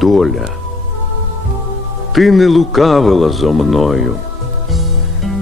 доля, ти не лукавила зо мною,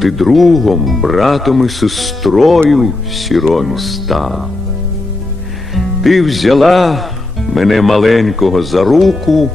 ти другом, братом і сестрою сіромі стала. Ти взяла мене маленького за руку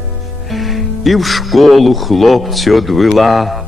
і в школу хлопці одвела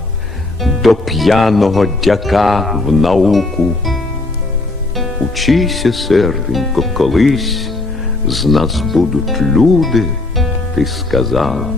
до п'яного дяка в науку. Учися, серденько, колись з нас будуть люди, ти сказала.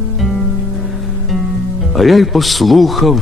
А я й послухав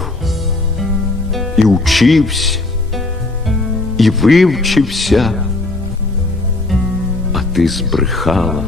і учився, і вивчився, а ти збрехала,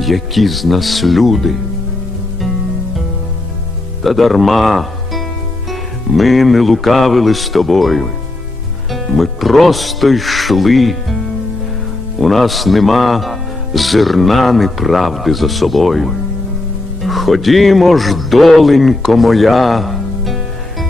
які з нас люди. Та дарма ми не лукавили з тобою, ми просто йшли. У нас нема зерна неправди за собою. Ходімо ж, доленько моя,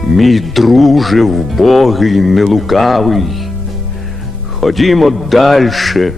мій друже вбогий, нелукавий. Ходімо дальше,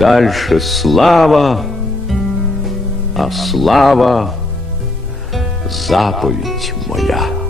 дальше слава, а слава заповідь моя.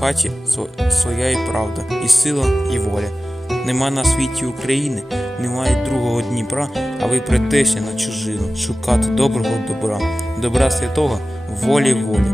Хаті своя і правда, і сила, і воля. Нема на світі України, немає другого Дніпра, а ви притеся на чужину, шукати доброго добра, добра святого, волі волі.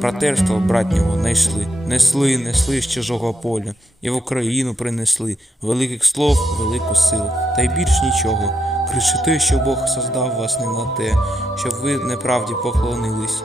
Братерство братнього знайшли, несли, несли з чужого поля, і в Україну принесли великих слов, велику силу, та й більш нічого. Кричите, що Бог создав вас не на те, щоб ви неправді поклонились.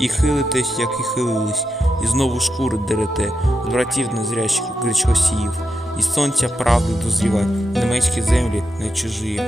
І хилитесь, як і хилились, і знову шкури дерете, з братів незрячих гречкосіїв, і сонця правди дозріває, німецькі землі не чужі.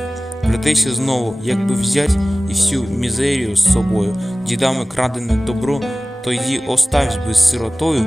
Братися знову, якби взять і всю мізерію з собою, дідами крадене добро, то її оставсь би з сиротою,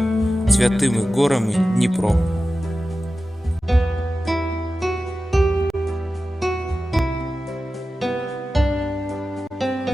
святими горами Дніпро.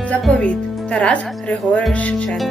Заповіт Тарас Григорович Шевченко.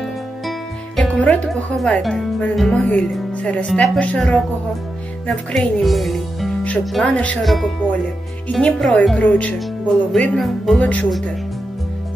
Як умру, то поховайте мене на могилі, серед степу широкого, на Вкраїні милій, щоб плани широкополі, і Дніпро і круче, було видно, було чути,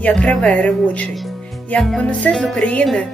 як реве ревучий, як понесе з України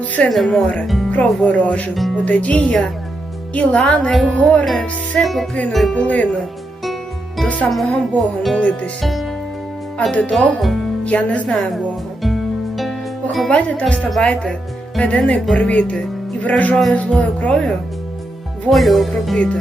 у сине море, кров ворожу, у тоді я, і лани, і гори, все покину і полину, до самого Бога молитися. А до того я не знаю Бога. Поховайте та вставайте, Медини порвіти, і вражою злою кров'ю волю окропіти.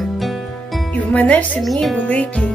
І в мене в сім'ї великій,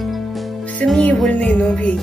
в сім'ї вольний новій,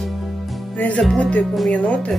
не забути пом'янути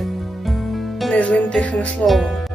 незлим тихим словом.